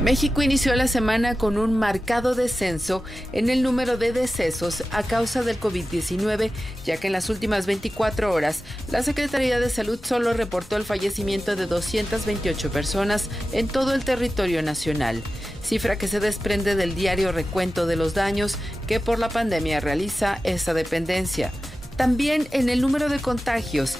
México inició la semana con un marcado descenso en el número de decesos a causa del COVID-19, ya que en las últimas 24 horas la Secretaría de Salud solo reportó el fallecimiento de 228 personas en todo el territorio nacional, cifra que se desprende del diario recuento de los daños que por la pandemia realiza esta dependencia. También en el número de contagios,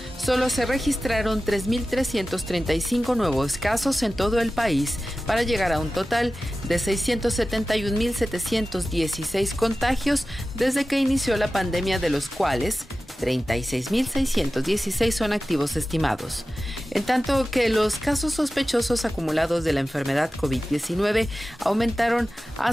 solo se registraron 3.335 nuevos casos en todo el país para llegar a un total de 671.716 contagios desde que inició la pandemia, de los cuales 36.616 son activos estimados. En tanto que los casos sospechosos acumulados de la enfermedad COVID-19 aumentaron a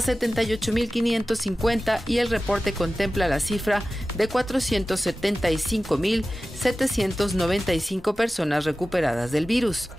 78.550 y el reporte contempla la cifra de 475.795 personas recuperadas del virus.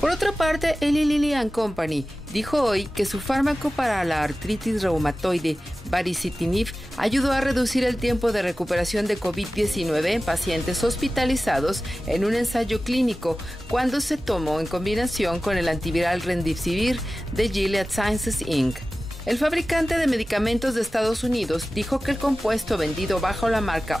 Por otra parte, Eli Lilly Company dijo hoy que su fármaco para la artritis reumatoide, baricitinib, ayudó a reducir el tiempo de recuperación de COVID-19 en pacientes hospitalizados en un ensayo clínico cuando se tomó en combinación con el antiviral Remdesivir de Gilead Sciences Inc. El fabricante de medicamentos de Estados Unidos dijo que el compuesto vendido bajo la marca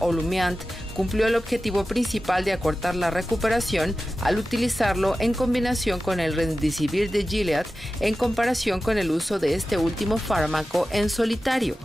Olumiant cumplió el objetivo principal de acortar la recuperación al utilizarlo en combinación con el Remdesivir de Gilead en comparación con el uso de este último fármaco en solitario,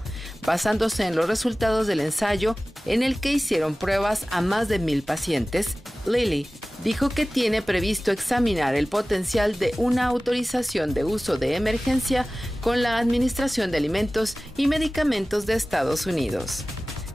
basándose en los resultados del ensayo en el que hicieron pruebas a más de mil pacientes. Lilly dijo que tiene previsto examinar el potencial de una autorización de uso de emergencia con la Administración de Alimentos y Medicamentos de Estados Unidos.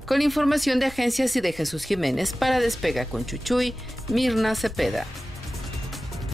Con información de agencias y de Jesús Jiménez para Despega con Chuchuy, Mirna Cepeda.